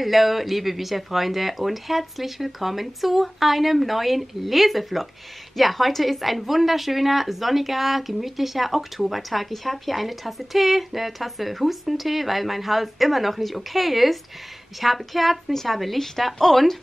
Hallo, liebe Bücherfreunde und herzlich willkommen zu einem neuen Lesevlog. Ja, heute ist ein wunderschöner, sonniger, gemütlicher Oktobertag. Ich habe hier eine Tasse Tee, eine Tasse Hustentee, weil mein Hals immer noch nicht okay ist. Ich habe Kerzen, ich habe Lichter und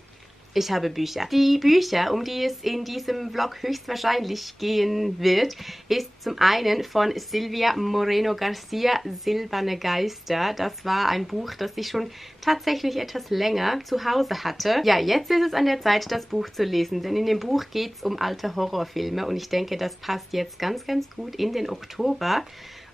ich habe Bücher. Die Bücher, um die es in diesem Vlog höchstwahrscheinlich gehen wird, ist zum einen von Silvia Moreno Garcia, Silberne Geister. Das war ein Buch, das ich schon tatsächlich etwas länger zu Hause hatte. Ja, jetzt ist es an der Zeit, das Buch zu lesen, denn in dem Buch geht es um alte Horrorfilme und ich denke, das passt jetzt ganz, ganz gut in den Oktober.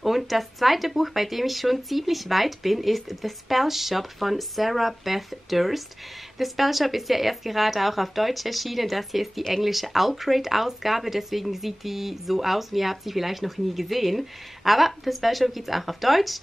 Und das zweite Buch, bei dem ich schon ziemlich weit bin, ist The Spell Shop von Sarah Beth Durst. The Spell Shop ist ja erst gerade auch auf Deutsch erschienen. Das hier ist die englische Alcrate-Ausgabe, deswegen sieht die so aus und ihr habt sie vielleicht noch nie gesehen. Aber The Spell Shop gibt es auch auf Deutsch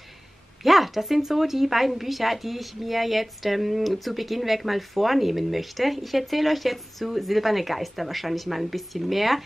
ja, das sind so die beiden Bücher, die ich mir jetzt ähm, zu Beginn weg mal vornehmen möchte. Ich erzähle euch jetzt zu Silberne Geister wahrscheinlich mal ein bisschen mehr.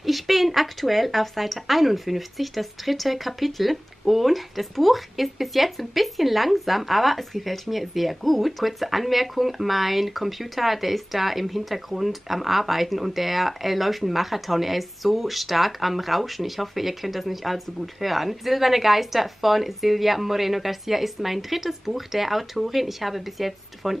Ich bin aktuell auf Seite 51, das dritte Kapitel. Und das Buch ist bis jetzt ein bisschen langsam, aber es gefällt mir sehr gut. Kurze Anmerkung, mein Computer, der ist da im Hintergrund am Arbeiten und der er läuft einen Marathon. Er ist so stark am Rauschen. Ich hoffe, ihr könnt das nicht allzu gut hören. Silberne Geister von Silvia Moreno Garcia ist mein drittes Buch der Autorin. Ich habe bis jetzt von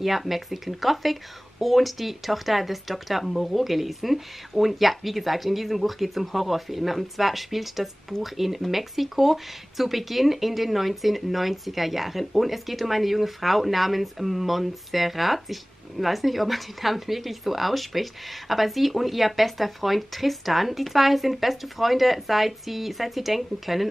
ihr Mexican Gothic und die Tochter des Dr. Moreau gelesen. Und ja, wie gesagt, in diesem Buch geht es um Horrorfilme. Und zwar spielt das Buch in Mexiko zu Beginn in den 1990er Jahren. Und es geht um eine junge Frau namens Montserrat. Ich weiß nicht, ob man den Namen wirklich so ausspricht, aber sie und ihr bester Freund Tristan, die zwei sind beste Freunde, seit sie, seit sie denken können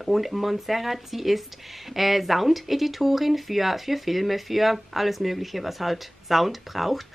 und Montserrat, sie ist äh, Sound-Editorin für, für Filme, für alles mögliche, was halt Sound braucht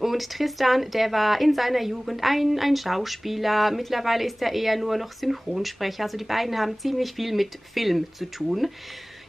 und Tristan, der war in seiner Jugend ein, ein Schauspieler. Mittlerweile ist er eher nur noch Synchronsprecher. Also die beiden haben ziemlich viel mit Film zu tun.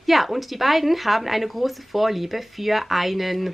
Ja, und die beiden haben eine große Vorliebe für einen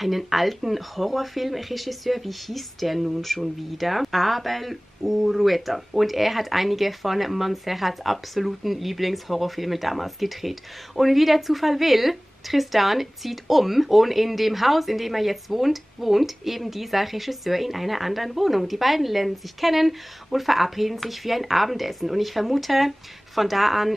einen alten Horrorfilmregisseur, wie hieß der nun schon wieder? Abel Urueta. Und er hat einige von Montserrats absoluten Lieblingshorrorfilmen damals gedreht. Und wie der Zufall will, Tristan zieht um und in dem Haus, in dem er jetzt wohnt, wohnt eben dieser Regisseur in einer anderen Wohnung. Die beiden lernen sich kennen und verabreden sich für ein Abendessen. Und ich vermute, von da an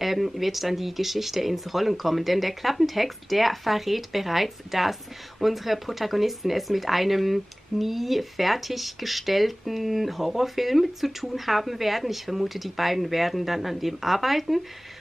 ähm, wird dann die Geschichte ins Rollen kommen. Denn der Klappentext, der verrät bereits, dass unsere Protagonisten es mit einem nie fertiggestellten Horrorfilm zu tun haben werden. Ich vermute, die beiden werden dann an dem arbeiten.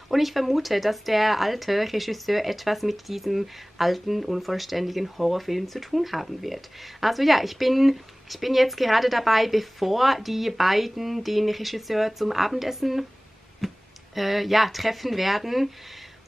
Und ich vermute, dass der alte Regisseur etwas mit diesem alten, unvollständigen Horrorfilm zu tun haben wird. Also ja, ich bin, ich bin jetzt gerade dabei, bevor die beiden den Regisseur zum Abendessen äh, ja, treffen werden.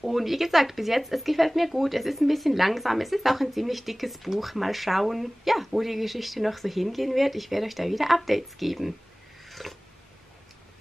Und wie gesagt, bis jetzt, es gefällt mir gut. Es ist ein bisschen langsam. Es ist auch ein ziemlich dickes Buch. Mal schauen, ja, wo die Geschichte noch so hingehen wird. Ich werde euch da wieder Updates geben.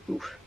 Uff.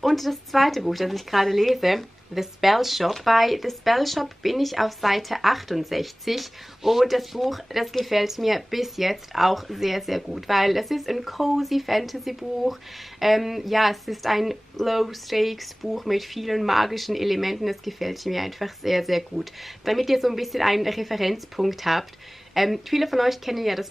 Und das zweite Buch, das ich gerade lese, The Spell Shop. Bei The Spell Shop bin ich auf Seite 68 und das Buch, das gefällt mir bis jetzt auch sehr, sehr gut, weil es ist ein cozy Fantasy Buch. Ähm, ja, es ist ein Low-Stakes-Buch mit vielen magischen Elementen. Das gefällt mir einfach sehr, sehr gut. Damit ihr so ein bisschen einen Referenzpunkt habt, ähm, viele von euch kennen ja das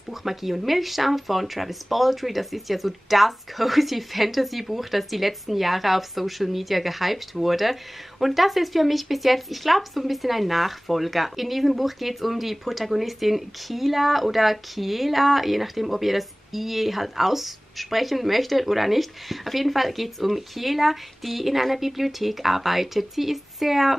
Buch Magie und Milchschaum von Travis Baldry. Das ist ja so das cozy Fantasy Buch, das die letzten Jahre auf Social Media gehypt wurde. Und das ist für mich bis jetzt, ich glaube, so ein bisschen ein Nachfolger. In diesem Buch geht es um die Protagonistin Kila oder Kiela, je nachdem, ob ihr das I halt aus sprechen möchtet oder nicht. Auf jeden Fall geht es um Kiela, die in einer Bibliothek arbeitet. Sie ist sehr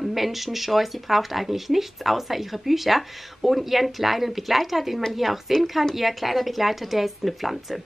menschenscheu, sie braucht eigentlich nichts außer ihre Bücher und ihren kleinen Begleiter, den man hier auch sehen kann. Ihr kleiner Begleiter, der ist eine Pflanze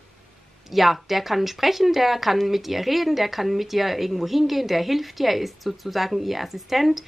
ja, der kann sprechen, der kann mit ihr reden, der kann mit ihr irgendwo hingehen, der hilft ihr, ist sozusagen ihr Assistent.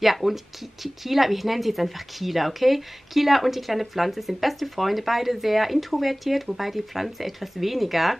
Ja, und Kila, ich nenne sie jetzt einfach Kila, okay? Kila und die kleine Pflanze sind beste Freunde, beide sehr introvertiert, wobei die Pflanze etwas weniger.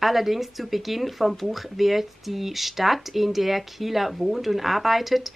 Allerdings zu Beginn vom Buch wird die Stadt, in der Kila wohnt und arbeitet,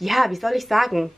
ja, wie soll ich sagen,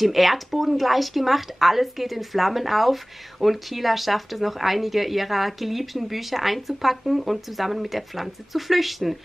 dem Erdboden gleichgemacht. Alles geht in Flammen auf und Kila schafft es noch einige ihrer geliebten Bücher einzupacken und zusammen mit der Pflanze zu flüchten.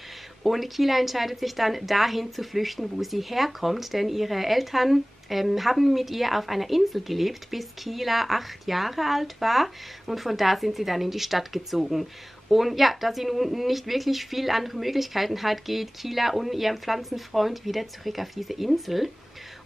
Und Kila entscheidet sich dann dahin zu flüchten, wo sie herkommt, denn ihre Eltern ähm, haben mit ihr auf einer Insel gelebt, bis Kila acht Jahre alt war und von da sind sie dann in die Stadt gezogen. Und ja, da sie nun nicht wirklich viel andere Möglichkeiten hat, geht Kila und ihrem Pflanzenfreund wieder zurück auf diese Insel.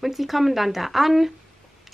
Und sie kommen dann da an,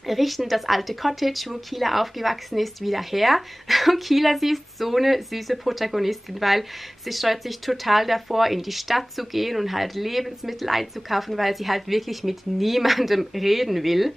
richten das alte Cottage, wo Kila aufgewachsen ist, wieder her. Und Kila, sie ist so eine süße Protagonistin, weil sie scheut sich total davor, in die Stadt zu gehen und halt Lebensmittel einzukaufen, weil sie halt wirklich mit niemandem reden will.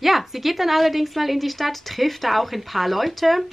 Ja, sie geht dann allerdings mal in die Stadt, trifft da auch ein paar Leute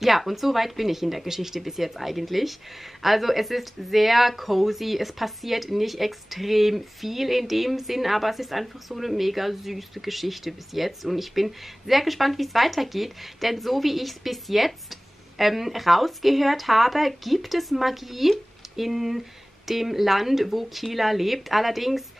ja, und so weit bin ich in der Geschichte bis jetzt eigentlich. Also es ist sehr cozy, es passiert nicht extrem viel in dem Sinn, aber es ist einfach so eine mega süße Geschichte bis jetzt. Und ich bin sehr gespannt, wie es weitergeht, denn so wie ich es bis jetzt ähm, rausgehört habe, gibt es Magie in dem Land, wo Kila lebt. Allerdings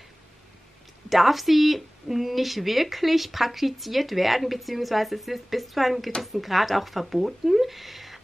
darf sie nicht wirklich praktiziert werden, beziehungsweise es ist bis zu einem gewissen Grad auch verboten.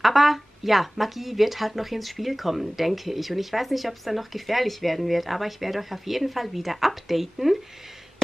Aber ja, Magie wird halt noch ins Spiel kommen, denke ich. Und ich weiß nicht, ob es dann noch gefährlich werden wird, aber ich werde euch auf jeden Fall wieder updaten.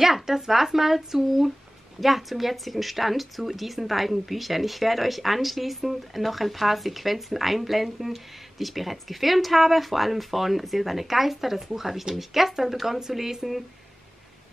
Ja, das war's mal zu, ja, zum jetzigen Stand zu diesen beiden Büchern. Ich werde euch anschließend noch ein paar Sequenzen einblenden, die ich bereits gefilmt habe, vor allem von Silberne Geister. Das Buch habe ich nämlich gestern begonnen zu lesen.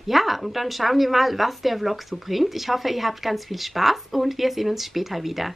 Ja, und dann schauen wir mal, was der Vlog so bringt. Ich hoffe, ihr habt ganz viel Spaß und wir sehen uns später wieder.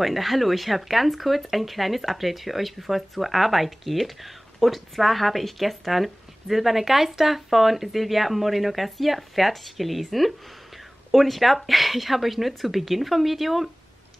Freunde, hallo, ich habe ganz kurz ein kleines Update für euch, bevor es zur Arbeit geht. Und zwar habe ich gestern Silberne Geister von Silvia Moreno Garcia fertig gelesen. Und ich glaube, ich habe euch nur zu Beginn vom Video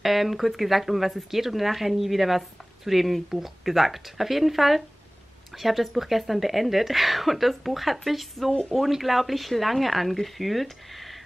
ähm, kurz gesagt, um was es geht und nachher nie wieder was zu dem Buch gesagt. Auf jeden Fall, ich habe das Buch gestern beendet und das Buch hat sich so unglaublich lange angefühlt.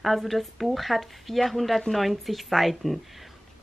Also das Buch hat 490 Seiten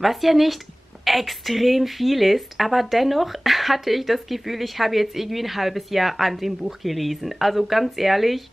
was ja nicht extrem viel ist, aber dennoch hatte ich das Gefühl, ich habe jetzt irgendwie ein halbes Jahr an dem Buch gelesen. Also ganz ehrlich,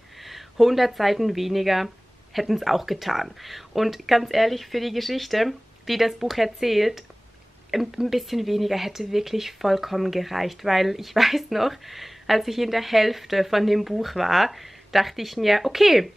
100 Seiten weniger hätten es auch getan. Und ganz ehrlich, für die Geschichte, die das Buch erzählt, ein bisschen weniger hätte wirklich vollkommen gereicht, weil ich weiß noch, als ich in der Hälfte von dem Buch war, dachte ich mir, okay,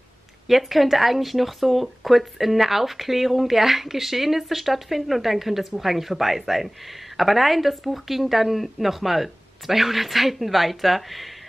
Jetzt könnte eigentlich noch so kurz eine Aufklärung der Geschehnisse stattfinden und dann könnte das Buch eigentlich vorbei sein. Aber nein, das Buch ging dann nochmal 200 Seiten weiter.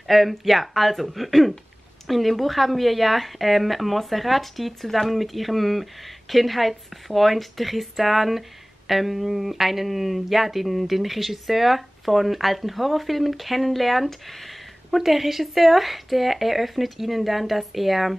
Ähm, ja, also, in dem Buch haben wir ja ähm, Montserrat, die zusammen mit ihrem Kindheitsfreund Tristan ähm, einen, ja, den, den Regisseur von alten Horrorfilmen kennenlernt. Und der Regisseur, der eröffnet ihnen dann, dass er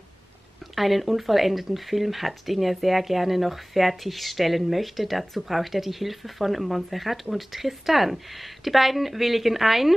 einen unvollendeten Film hat, den er sehr gerne noch fertigstellen möchte. Dazu braucht er die Hilfe von Montserrat und Tristan. Die beiden willigen ein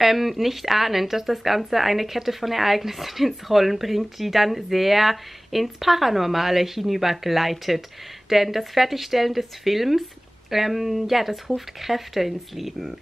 ähm, nicht ahnend, dass das Ganze eine Kette von Ereignissen ins Rollen bringt, die dann sehr ins Paranormale hinübergleitet. Denn das Fertigstellen des Films, ähm, ja, das ruft Kräfte ins Leben.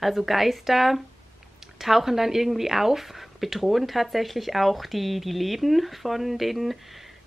Also Geister tauchen dann irgendwie auf, bedrohen tatsächlich auch die, die Leben von den,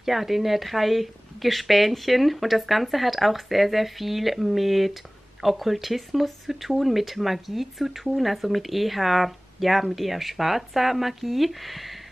ja, den drei Gespänchen. Und das Ganze hat auch sehr, sehr viel mit Okkultismus zu tun, mit Magie zu tun, also mit eher, ja, mit eher schwarzer Magie.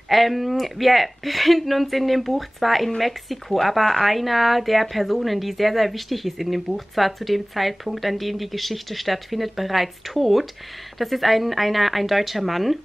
Ähm, wir befinden uns in dem Buch zwar in Mexiko, aber einer der Personen, die sehr, sehr wichtig ist in dem Buch, zwar zu dem Zeitpunkt, an dem die Geschichte stattfindet, bereits tot. Das ist ein, einer, ein deutscher Mann,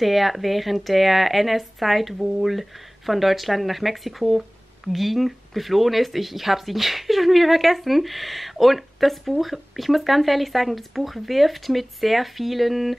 der während der NS-Zeit wohl von Deutschland nach Mexiko ging, geflohen ist. Ich, ich habe sie schon wieder vergessen. Und das Buch, ich muss ganz ehrlich sagen, das Buch wirft mit sehr vielen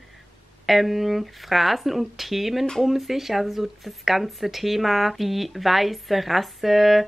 ähm, Phrasen und Themen um sich. Also so das ganze Thema, die weiße Rasse,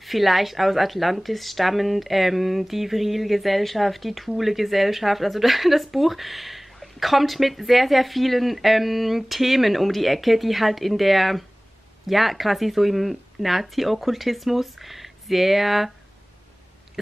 vielleicht aus Atlantis stammend, ähm, die Vril-Gesellschaft, die Thule-Gesellschaft. Also das Buch kommt mit sehr, sehr vielen ähm, Themen um die Ecke, die halt in der, ja, quasi so im Nazi-Okkultismus sehr,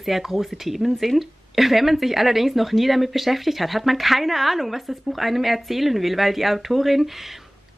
sehr große Themen sind. Wenn man sich allerdings noch nie damit beschäftigt hat, hat man keine Ahnung, was das Buch einem erzählen will, weil die Autorin,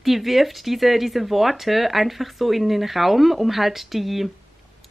die wirft diese, diese Worte einfach so in den Raum, um halt die,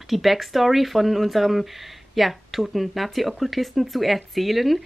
die Backstory von unserem ja, toten Nazi-Okkultisten zu erzählen.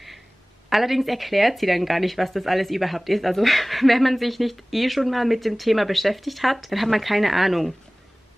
Allerdings erklärt sie dann gar nicht, was das alles überhaupt ist. Also wenn man sich nicht eh schon mal mit dem Thema beschäftigt hat, dann hat man keine Ahnung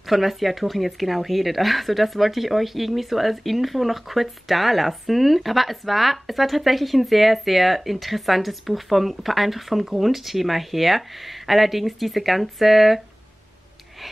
von was die Autorin jetzt genau redet. Also das wollte ich euch irgendwie so als Info noch kurz da lassen. Aber es war, es war tatsächlich ein sehr, sehr interessantes Buch, vom, einfach vom Grundthema her. Allerdings diese ganze,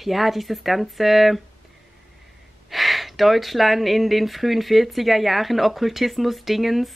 ja, dieses ganze Deutschland in den frühen 40er Jahren Okkultismus-Dingens.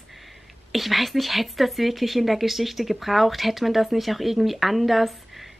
Ich weiß nicht, hätte es das wirklich in der Geschichte gebraucht? Hätte man das nicht auch irgendwie anders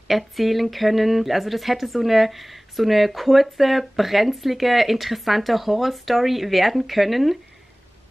erzählen können? Also das hätte so eine so eine kurze, brenzlige, interessante Horrorstory werden können.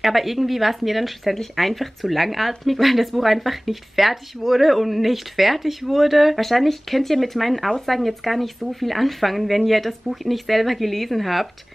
Aber irgendwie war es mir dann schlussendlich einfach zu langatmig, weil das Buch einfach nicht fertig wurde und nicht fertig wurde. Wahrscheinlich könnt ihr mit meinen Aussagen jetzt gar nicht so viel anfangen, wenn ihr das Buch nicht selber gelesen habt.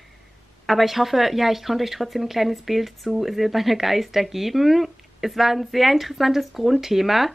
Aber ich hoffe, ja, ich konnte euch trotzdem ein kleines Bild zu Silberne Geister geben. Es war ein sehr interessantes Grundthema.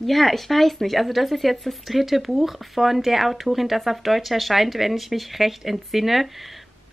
Ja, ich weiß nicht. Also das ist jetzt das dritte Buch von der Autorin, das auf Deutsch erscheint, wenn ich mich recht entsinne.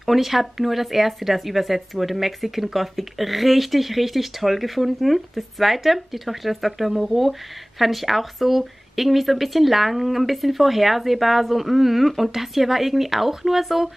Und ich habe nur das erste, das übersetzt wurde, Mexican Gothic, richtig, richtig toll gefunden. Das zweite, die Tochter des Dr. Moreau, fand ich auch so irgendwie so ein bisschen lang, ein bisschen vorhersehbar, so mm. Und das hier war irgendwie auch nur so,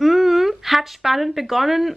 mm, hat spannend begonnen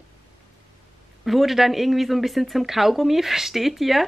wurde dann irgendwie so ein bisschen zum Kaugummi, versteht ihr?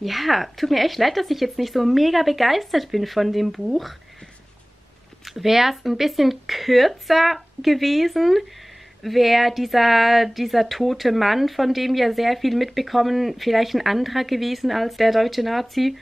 Ja, tut mir echt leid, dass ich jetzt nicht so mega begeistert bin von dem Buch. Wäre es ein bisschen kürzer gewesen, wäre dieser, dieser tote Mann, von dem wir sehr viel mitbekommen, vielleicht ein anderer gewesen als der deutsche Nazi,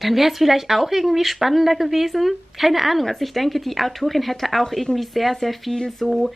dann wäre es vielleicht auch irgendwie spannender gewesen. Keine Ahnung, also ich denke, die Autorin hätte auch irgendwie sehr, sehr viel so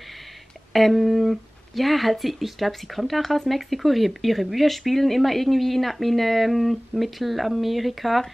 ähm, ja, halt sie, ich glaube, sie kommt auch aus Mexiko. Ihre Bücher spielen immer irgendwie in, in ähm, Mittelamerika.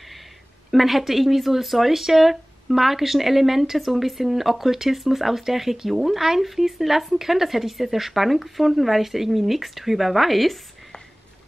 Man hätte irgendwie so solche magischen Elemente, so ein bisschen Okkultismus aus der Region einfließen lassen können. Das hätte ich sehr, sehr spannend gefunden, weil ich da irgendwie nichts drüber weiß.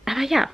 Aber ja,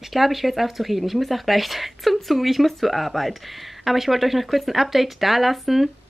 ich glaube, ich höre jetzt auf zu reden. Ich muss auch gleich zum Zug, ich muss zur Arbeit. Aber ich wollte euch noch kurz ein Update da lassen ich,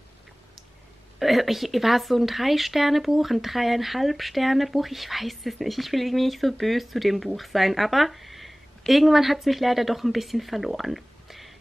war es so ein Drei-Sterne-Buch, ein Dreieinhalb-Sterne-Buch? Ich weiß es nicht. Ich will irgendwie nicht so böse zu dem Buch sein, aber irgendwann hat es mich leider doch ein bisschen verloren.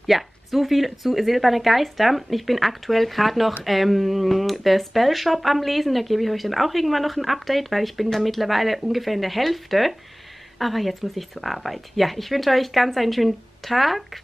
Ja, so viel zu Silberne Geister. Ich bin aktuell gerade noch ähm, The Spell Shop am Lesen. Da gebe ich euch dann auch irgendwann noch ein Update, weil ich bin da mittlerweile ungefähr in der Hälfte. Aber jetzt muss ich zur Arbeit. Ja, ich wünsche euch ganz einen schönen Tag.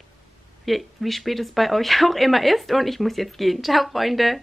Wie, wie spät es bei euch auch immer ist. Und ich muss jetzt gehen. Ciao, Freunde.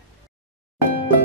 Bye.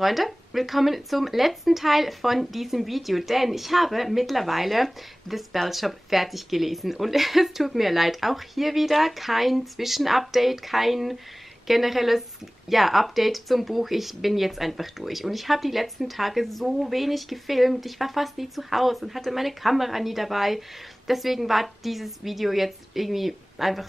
Bücherfreunde, willkommen zum letzten Teil von diesem Video, denn ich habe mittlerweile The Spell Shop fertig gelesen und es tut mir leid, auch hier wieder kein Zwischenupdate, kein generelles ja, Update zum Buch. Ich bin jetzt einfach durch und ich habe die letzten Tage so wenig gefilmt, ich war fast nie zu Hause und hatte meine Kamera nie dabei. Deswegen war dieses Video jetzt irgendwie einfach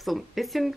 so ein bisschen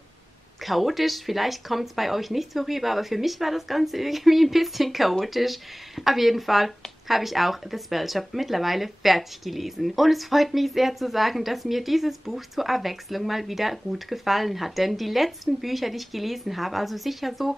chaotisch. Vielleicht kommt es bei euch nicht so rüber, aber für mich war das Ganze irgendwie ein bisschen chaotisch. Auf jeden Fall habe ich auch The Spell Shop mittlerweile fertig gelesen. Und es freut mich sehr zu sagen, dass mir dieses Buch zur Abwechslung mal wieder gut gefallen hat. Denn die letzten Bücher, die ich gelesen habe, also sicher so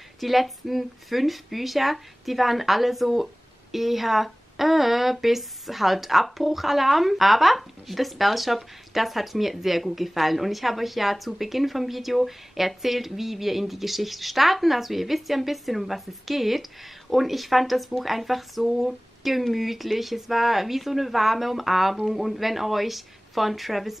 die letzten fünf Bücher, die waren alle so eher äh, bis halt Abbruchalarm. Aber The Spell Shop, das hat mir sehr gut gefallen. Und ich habe euch ja zu Beginn vom Video erzählt, wie wir in die Geschichte starten. Also ihr wisst ja ein bisschen, um was es geht. Und ich fand das Buch einfach so gemütlich. Es war wie so eine warme Umarmung. Und wenn euch von Travis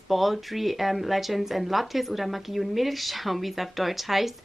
Baldry ähm, Legends and Lottes oder Magie und Milchschaum, wie es auf Deutsch heißt,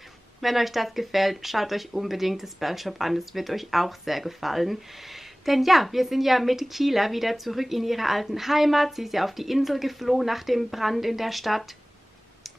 wenn euch das gefällt, schaut euch unbedingt das Spell Shop an. Das wird euch auch sehr gefallen. Denn ja, wir sind ja mit Kila wieder zurück in ihre alten Heimat. Sie ist ja auf die Insel geflohen nach dem Brand in der Stadt.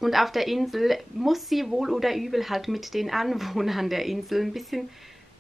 Und auf der Insel muss sie wohl oder übel halt mit den Anwohnern der Insel ein bisschen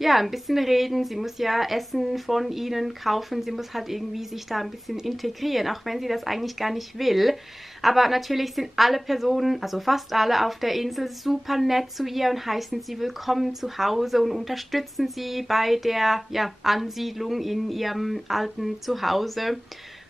ja, ein bisschen reden. Sie muss ja Essen von ihnen kaufen. Sie muss halt irgendwie sich da ein bisschen integrieren, auch wenn sie das eigentlich gar nicht will. Aber natürlich sind alle Personen, also fast alle auf der Insel, super nett zu ihr und heißen sie willkommen zu Hause und unterstützen sie bei der ja, Ansiedlung in ihrem alten Zuhause.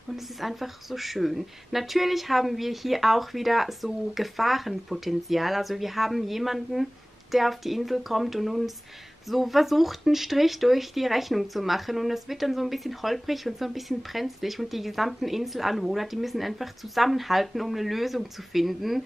Und es ist einfach so schön. Natürlich haben wir hier auch wieder so Gefahrenpotenzial. Also wir haben jemanden, der auf die Insel kommt und uns so versucht, einen Strich durch die Rechnung zu machen. Und es wird dann so ein bisschen holprig und so ein bisschen brenzlig. Und die gesamten Inselanwohner, die müssen einfach zusammenhalten, um eine Lösung zu finden.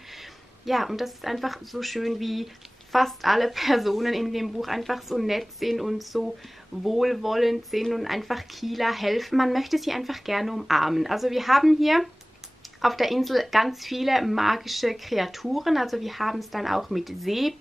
Ja, und das ist einfach so schön, wie fast alle Personen in dem Buch einfach so nett sind und so wohlwollend sind und einfach Kieler helfen. Man möchte sie einfach gerne umarmen. Also wir haben hier auf der Insel ganz viele magische Kreaturen. Also wir haben es dann auch mit See...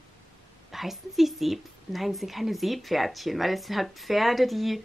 Heißen sie See nein, es sind keine Seepferdchen, weil es sind halt Pferde, die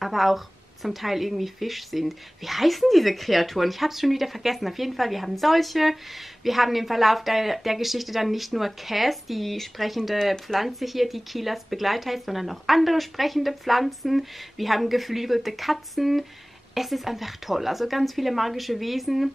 aber auch zum Teil irgendwie Fisch sind. Wie heißen diese Kreaturen? Ich habe es schon wieder vergessen. Auf jeden Fall, wir haben solche. Wir haben im Verlauf der, der Geschichte dann nicht nur Cass, die sprechende Pflanze hier, die Kielas Begleiter ist, sondern auch andere sprechende Pflanzen. Wir haben geflügelte Katzen. Es ist einfach toll. Also ganz viele magische Wesen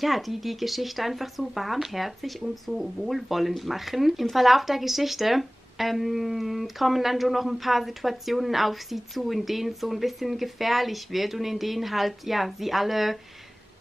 ja, die die Geschichte einfach so warmherzig und so wohlwollend machen. Im Verlauf der Geschichte ähm, kommen dann schon noch ein paar Situationen auf sie zu, in denen es so ein bisschen gefährlich wird und in denen halt, ja, sie alle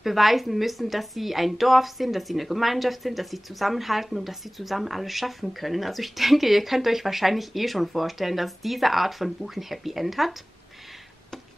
beweisen müssen, dass sie ein Dorf sind, dass sie eine Gemeinschaft sind, dass sie zusammenhalten und dass sie zusammen alles schaffen können. Also ich denke, ihr könnt euch wahrscheinlich eh schon vorstellen, dass diese Art von Buch ein Happy End hat.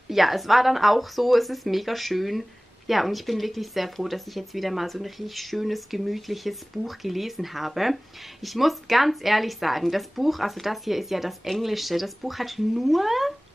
Ja, es war dann auch so, es ist mega schön, ja, und ich bin wirklich sehr froh, dass ich jetzt wieder mal so ein richtig schönes, gemütliches Buch gelesen habe. Ich muss ganz ehrlich sagen, das Buch, also das hier ist ja das Englische, das Buch hat nur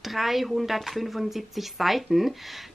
375 Seiten.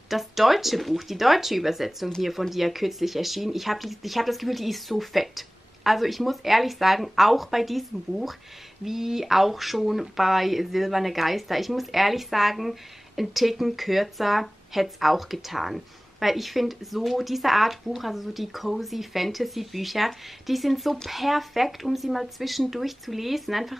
Das deutsche Buch, die deutsche Übersetzung hier von dir kürzlich erschienen, ich habe hab das Gefühl, die ist so fett. Also ich muss ehrlich sagen, auch bei diesem Buch, wie auch schon bei Silberne Geister, ich muss ehrlich sagen, ein Ticken kürzer hätte es auch getan. Weil ich finde, so diese Art Buch, also so die cozy Fantasy Bücher, die sind so perfekt, um sie mal zwischendurch zu lesen. Einfach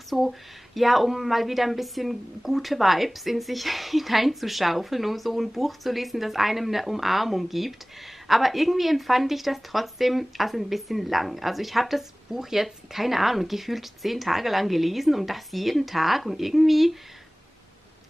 so, ja, um mal wieder ein bisschen gute Vibes in sich hineinzuschaufeln, um so ein Buch zu lesen, das einem eine Umarmung gibt. Aber irgendwie empfand ich das trotzdem als ein bisschen lang. Also ich habe das Buch jetzt, keine Ahnung, gefühlt zehn Tage lang gelesen und das jeden Tag und irgendwie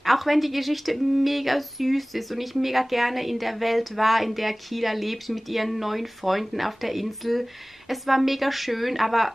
auch wenn die Geschichte mega süß ist und ich mega gerne in der Welt war, in der Kila lebt mit ihren neuen Freunden auf der Insel. Es war mega schön, aber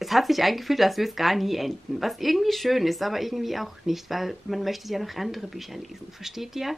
es hat sich eingefühlt, als würde es gar nie enden. Was irgendwie schön ist, aber irgendwie auch nicht, weil man möchte ja noch andere Bücher lesen. Versteht ihr?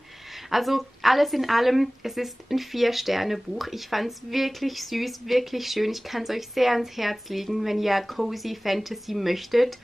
Also alles in allem, es ist ein Vier-Sterne-Buch. Ich fand es wirklich süß, wirklich schön. Ich kann es euch sehr ans Herz legen, wenn ihr Cozy Fantasy möchtet.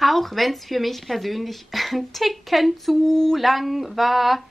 Auch wenn es für mich persönlich ein Ticken zu lang war.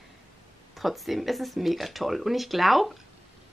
Trotzdem, es ist mega toll. Und ich glaube,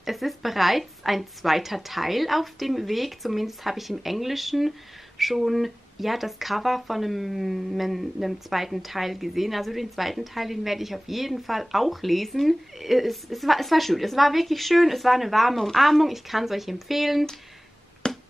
es ist bereits ein zweiter Teil auf dem Weg. Zumindest habe ich im Englischen schon ja das Cover von einem, einem, zweiten Teil gesehen. Also den zweiten Teil, den werde ich auf jeden Fall auch lesen. Es, es, war, es war schön. Es war wirklich schön. Es war eine warme Umarmung. Ich kann es euch empfehlen.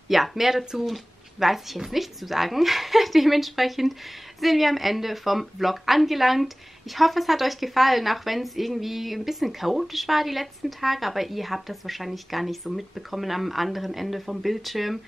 Ja, mehr dazu weiß ich jetzt nicht zu sagen. Dementsprechend sind wir am Ende vom Vlog angelangt. Ich hoffe, es hat euch gefallen, auch wenn es irgendwie ein bisschen chaotisch war die letzten Tage. Aber ihr habt das wahrscheinlich gar nicht so mitbekommen am anderen Ende vom Bildschirm.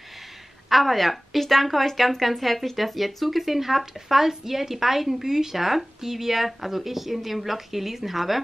Aber ja, ich danke euch ganz, ganz herzlich, dass ihr zugesehen habt. Falls ihr die beiden Bücher, die wir, also ich in dem Vlog gelesen habe,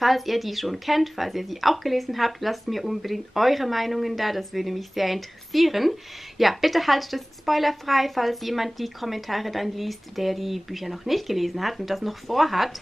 falls ihr die schon kennt, falls ihr sie auch gelesen habt, lasst mir unbedingt eure Meinungen da, das würde mich sehr interessieren. Ja, bitte haltet es spoilerfrei, falls jemand die Kommentare dann liest, der die Bücher noch nicht gelesen hat und das noch vorhat.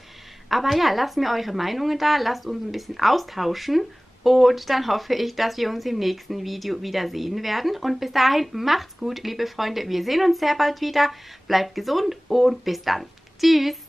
Aber ja, lasst mir eure Meinungen da, lasst uns ein bisschen austauschen und dann hoffe ich, dass wir uns im nächsten Video wiedersehen werden. Und bis dahin, macht's gut, liebe Freunde. Wir sehen uns sehr bald wieder. Bleibt gesund und bis dann. Tschüss.